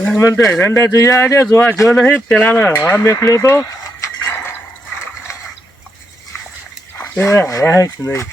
મને તો એરંડા જોઈએ આજે જોવા જો નહીં પેલા હવા મેકલ્યો તો એ હવા જ નહીં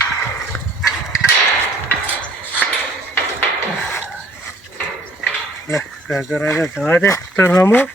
લે, કાકા રાજા જવા દે તરવામાં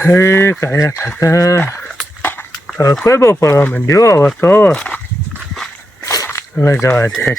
હે કયા કાકા કોઈ બહુ પડવા માંડ્યો હવે તો હવે જવા દે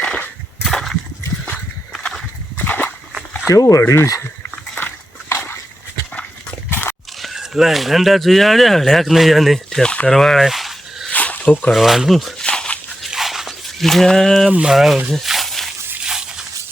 કેવું અડ્યું છે? લા એરંડા જોઈએ આજે હળ્યાક નહીં અને ત્યાં કરવાળે શું કરવાનું? મારા છે.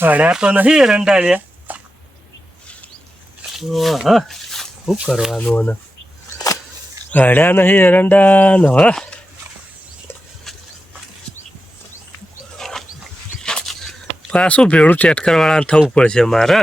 હળ્યા તો નહીં એરંડા લ્યા. હા શું કરવાનું અને હળ્યા નહીં એરંડા ને પાછું ભેળું ચેટકર વાળા થવું પડશે મારે.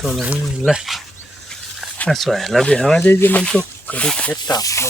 તો નહીં લે. આ સોયલા બી હવા દેજે મને તો. ઘડી ખેત તાપનો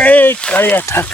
એ થાક કર્યા થાક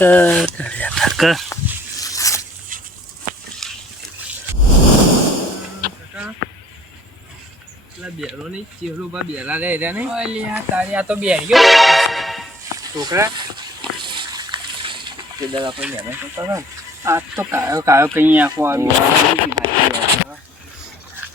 પેલા બેરો નહીં ચેહરો બા બેરા રે રહ્યા નહીં. તારી આ તો બેર્યો છોકરા તે દાદા આપણે મહેનત કરતા હતા. આ તો કાયો કાયો કઈ આખો આવ્યો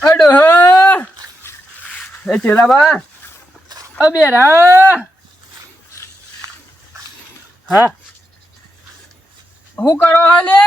એ ડોહો એ ચેલા બા અ બેરા હા હું કરો હાલે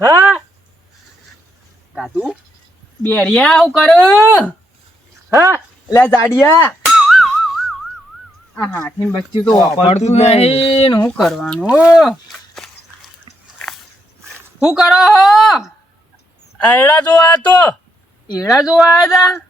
હા કાતું બેરિયા હું કરો હા એટલે જાડિયા હાથીન બચ્ચું તો વાપરતું નહીં. હું કરવાનું શું કરો હો? આયડા જોવા તો? એડા જોવા આવ્યા હતા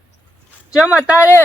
ચમ અતારે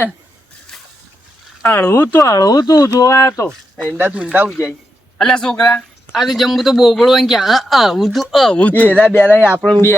અળવું તો અળવું તું જોવા તો. એંડા ધૂંધા જાય. અલ્યા છોકરા આ તો જમવું તો બોબળો કે આ આવું તું આવું તું. એના બેરા આપણને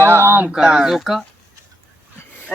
આમ કરે જો કા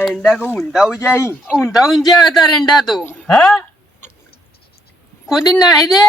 એંડા કો ઊંધા જાય. ઊંધા ઊંઝા હતા રેંડા તો. હા? ખોદી નાહી દે.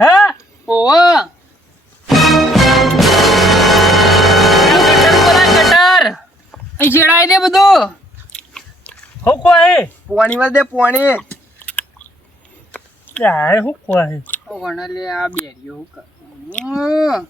હા? ઓવો કટર બોલાય કટર અહીં છેડાઈ દે બધું. હું કોઈ પોણી માં દે પોણી. આ હું કોઈ ઓણ લે આ બેરીઓ હું કરવાનું?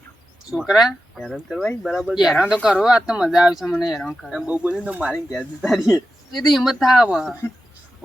છોકરા હેરાન કરવા બરાબર હેરાન તો કરો આ તો મજા આવશે મને હેરાન કરે બહુ બોલી તો મારી ઘેર જતા રહીએ. એ તો હિંમત થાવ.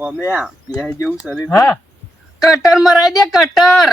અમે આ પ્યાજ જેવું શરીર હા. કટર મરાઈ દે કટર.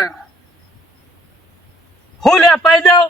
હું લે પાઈ દઉં?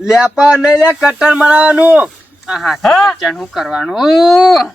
લેપા નહીં લે કટર મરાવાનું. આ હા? ચણ હું કરવાનું?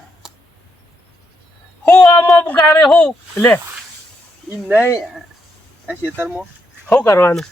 હું આમ આમ કરે હું? લે. ઈ નહીં. આ ખેતરમાં હું કરવાનું?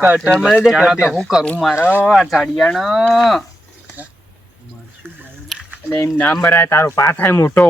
કટર મરાઈ દે, કટર. હું કરું મારો આ ઝાડિયાનો એટલે એમ ના મરાય તારો પા થાય મોટો.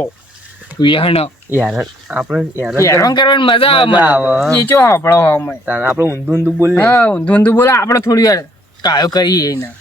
તું એ યાર આપણે હેરાન કરવાની મજા આવે મજા આવે. મને નીચો હાપડો અમે. આપણે ઊંધું ઊંધું બોલ હા ઊંધું ઊંધું બોલે. આપણે થોડી વાર કાયો કરીએ એના.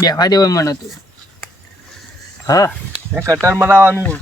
બેહવા દેવાય મને તો. હા કટર મલાવાનું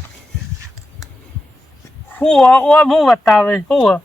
હું ઓમ હું બતાવે હું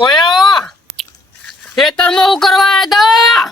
ઓયા ખેતરમાં હું કરવા આવ્યા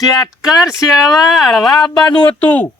ટેટકર સેવા હળવા આવવાનું હતું.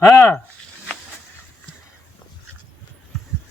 હા.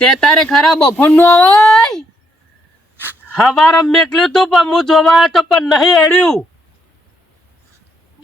તે તારે ખરા બફોનનું હોય. હવાર મેકલ્યું તું પણ હું જોવા તો પણ નહીં એડ્યું.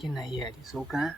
કે નહીં યાર છોકરા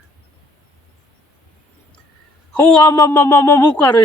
હું આમ આમ આમ હું કરે?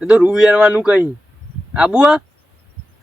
એ તો રૂ વેણવાનું કઈ. આબુ હા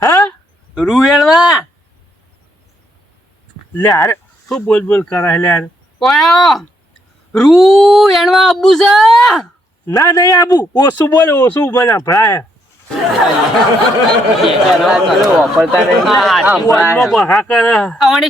હા? રૂ વેણવા લે અરે શું બોલ બોલ કરે લે અરે ઓયા રૂ એણવા અબુ છે? ના નહીં આબુ ઓછું બોલે ઓછું મને ભરાય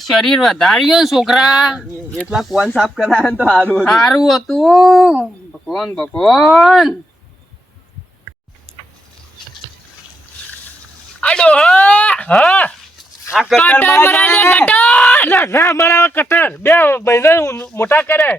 શરીર વધાર્યું છોકરા. એટલા કોણ સાફ કરાવે તો સારું હતું. સારું હતું ભગવાન ભગવાન. આડો હા. આ કટર મરાય કટર. ના ના મારા કટર. બે મહિના મોટા કરે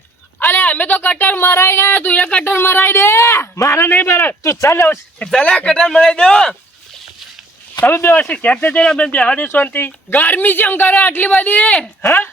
અમે તો કટર મરાઈ ના તું એ કટર મરાઈ દે. મારે નહીં મારે તું ચાલ. ચાલે કટર મરાઈ દે તમે બે વર્ષે ક્યાં જઈ રહ્યા બે હાડી શાંતિ? ગરમી જેમ કરે આટલી બધી. હા?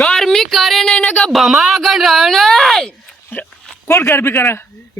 ગરમી કરે ને એને કે ભમા આગળ રહ્યો ને કોણ ગરમી કરે?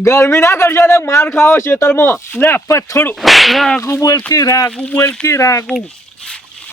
ગરમી ના કરજો ને માર છે ખેતરમાં લે પછ થોડું રાગુ બોલકી રાગુ બોલકી રાગુ.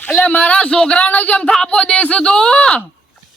એટલે મારા છોકરાનો જેમ થાપો દેશે તું.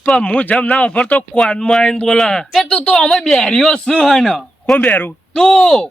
પણ હું જમ ના ઓફર તો કોનમાં આવીને બોલા. તે તું તો અમે બેરીઓ શું હે ને? કોણ બેરું? તું?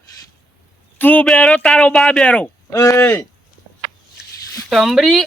તું બેરો તારો બા બેરો. એ ટમરી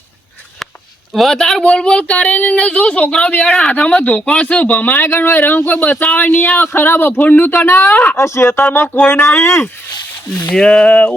વધારે બોલ બોલ કરે ને જો છોકરો બેડા હાથામાં ધોકો છે ભમાય ગણ હોય રંગ કોઈ બચાવે નહીં આવે ખરાબ અફોડનું તો ના. આ ખેતરમાં કોઈ નહીં.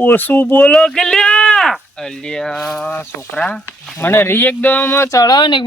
ઓછું બોલો કે લ્યા. અલ્યા છોકરા. મને રી એકદમ ચડાવે ને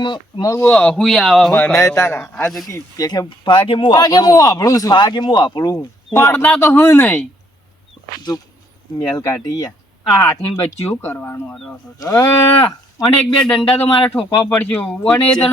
મગું અહુય આવે મને તારા આ જો કી પેખે ભાગે હું ભાગે હું વાપરું છું. ભાગે હું વાપરું. પડતા તો હું નહીં. તું મેલ કાઢી યા. આ હાથી બચ્યું કરવાનું અરે અરે. અને એક બે દંડા તો મારે ઠોકવા પડશે. અને એ તને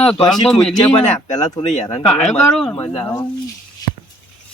મેલી પેલા થોડું હેરાન કાયો કરું મજા આવે.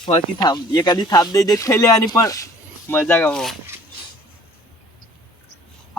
બાકી થાપ એકાદી થાપ દઈ દઈ ખાઈ લેવાની પણ મજા આવે.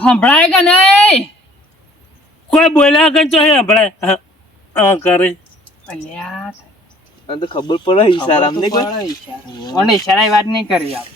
સંભળાય કે નહીં? કોઈ બોલ્યા કે તો સંભળાય. હા, કરે. અલ્યા તો ખબર પડે ઈશારા અમને કોઈ પડે ઈશારા. વાત નહીં કરી આપ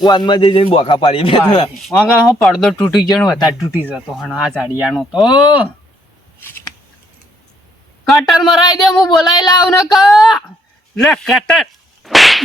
વાનમાં જઈ જઈને બોખા પાડી બે. હું પડદો તૂટી ગયો વધારે તૂટી જતો હણ આ ઝાડિયાનો તો. કટર મરાઈ દે હું બોલાઈ લાવ ને ક? લે કટર.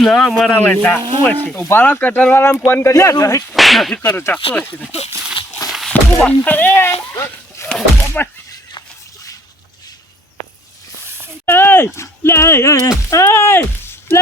ના મારા બેટા તું હશે ઊભા રહો, કટર વાળાને ફોન કરી. નહીં કરો ચાકુ હશે એય, લે એય, એય, એય, લે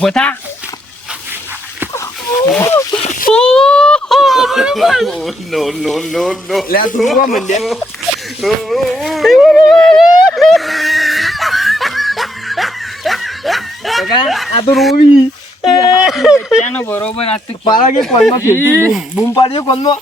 બતા તારે લે કોક બતા લે આ તો કોક બતા આ તું મંડ્યા. તો રોવી બચ્ચાનો બરોબર આ તો પારા કે કોનમાં ફેંકી બૂમ પાડ્યો કોનમાં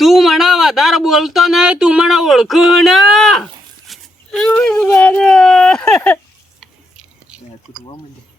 તું મને વધારે બોલતો નહીં તું મને ઓળખું ને લે તને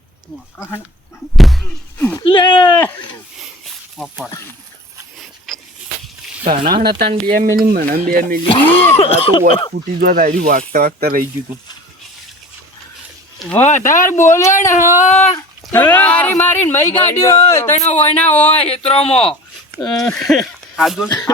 મારી મારી મઈ કાઢ્યો તને હોય ના હોય હેત્રોમાં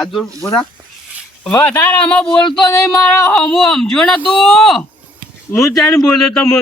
જોડ ઊભો થા. વધારે આમાં બોલતો નહીં મારા હમું સમજો ને તું હું જાણે બોલ્યો તમો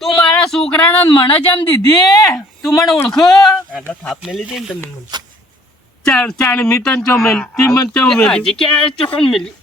તું મારા છોકરાને મને જેમ દીધી તું મને ઓળખો આટલા થાપ મેલી દે ને તમે મને. ચાર ચાર મિતન હજી ચોકન મિલી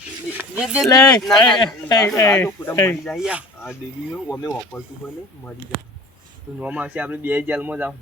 લે ના, ના, એ, ના, એ, આ દીદી એ, પૂરા એ. મરી જાય યા. આ દેવીઓ અમે વાપરતું હોય મરી જા તું નોમાં હશે આપણે બે જેલમાં જાવ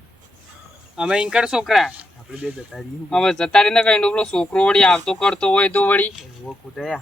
અમે ઇન્કર છોકરા આપણે બે જતા રહીએ હવે જતા રહીને કઈ પેલો છોકરો વળી આવતો કરતો હોય તો વળી ઓ ખોટા જો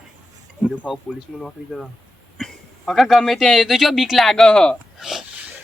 બીજો ભાવ પોલીસમાં નોકરી કરો હવે ગમે તે એ તો જો બીક લાગે હ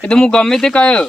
એ તો હું ગમે તે કયો.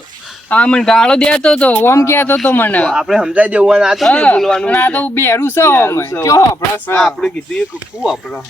આ મને ગાળો દેતો તો ઓમ કેતો તો મને. આપણે સમજાઈ દેવું આ તો બોલવાનું ના તો બેરું છે ઓમ. કયો આપણે આપણે કીધું એ ખૂબ વાપરો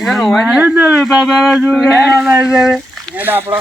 એને રોવા દે. મારે દે બાબા તું હેડ. હેડ આપણો.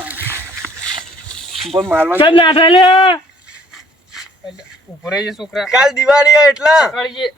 ઉપર છોકરા. કાલ દિવાળી એટલા.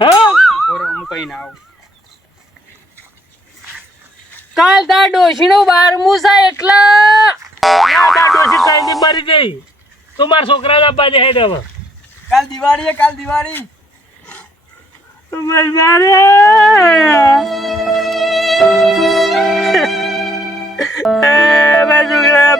હું કઈ ના આવું. કાલ તાર ડોશીનું બારમું છે એટલે. ડોશી કઈ ની મરી ગઈ તું મારા છોકરાને આપવા દે હેડ હવે કાલ દિવાળી. કાલ દિવાળી મારે છોકરા,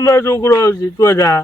મારો છોકરો આવશે તું જા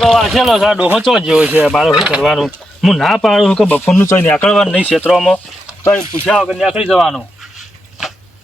ધોપો તો છે, આ ડોહો ચો જેવો છે, મારે શું કરવાનું? હું ના પાડું કે બપોરનું ચોઈ નીકળવાનું નહીં ક્ષેત્રોમાં. તો પૂછ્યા વગર નીકળી જવાનું.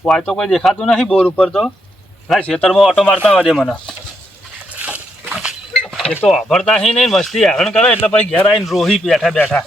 વાય તો કોઈ દેખાતું નથી બોર ઉપર તો. ભાઈ, ખેતરમાં ઓટો મારતા હોય મને. એ તો વાપરતા નહીં, મસ્તી હેરાન કરે એટલે પછી ઘેર આવીને રોહી બેઠા બેઠા.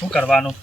શું કરવાનું?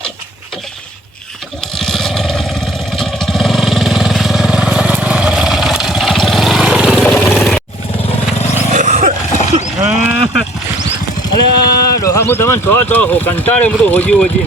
હું તમને છો છો હો હું તો હોજી હોજી.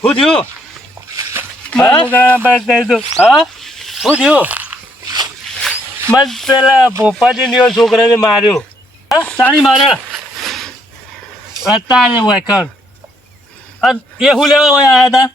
શું થયું? હા? બસ કહી દઉં હા? શું થયું? બસ પેલા ભોપાજી ની છોકરાને માર્યો. હા? તાણી મારા અત્યારે એ હું લેવા હોય હતા?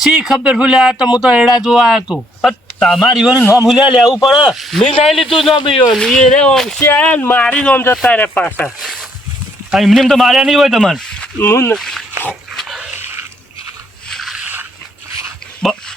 શી ખબર ભૂલ્યા તો હું તો એડા જોવા આવ્યો હતો. તમારી મારી નામ હું લેવા પડે. મેં નહીં લીધું નામ ઈયોન. એ રે વંશી આયા ને મારી નામ જતા રે પાછા. આ એમને તો માર્યા નહીં હોય તમારે. હું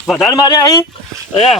વધારે માર્યા અહીં એ,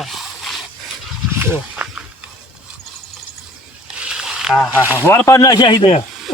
હા હા હા. વાર પાડ નાખ્યા અહીં દે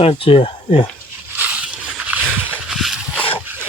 અચ્છા એ.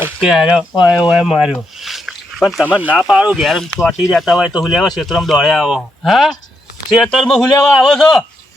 અત્યારે ઓય ઓય માર્યો. પણ તમે ના પાડો ઘેર ચોટી રહેતા હોય તો હું લેવા ક્ષેત્રમાં દોડે આવો. હા? ક્ષેત્રમાં હું લેવા આવો છો?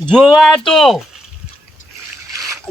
જોવા તો.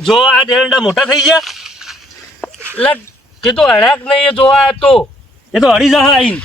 જો આ દેરંડા મોટા થઈ ગયા? એટલે કે તો હડાક નહીં એ જોવા તો. એ તો અડી જહા આઈન.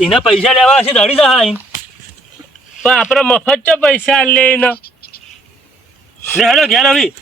એના પૈસા લેવા હશે તો અડી જહા આઈન. પણ આપણે મફત ચો પૈસા લઈને લે હેડો ઘેર આવી.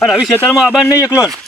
અને રવિ ક્ષેત્રમાં આબાન નહીં એકલો ને.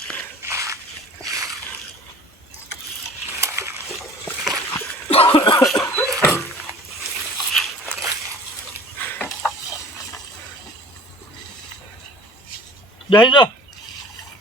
દહી જો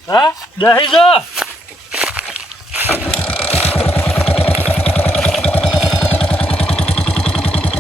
હા? દહી જો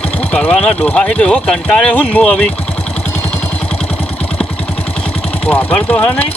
શું કરવાનો ડોહા તો એવો કંટાળે હું ને હું આવી. વાપરતો હા નહીં?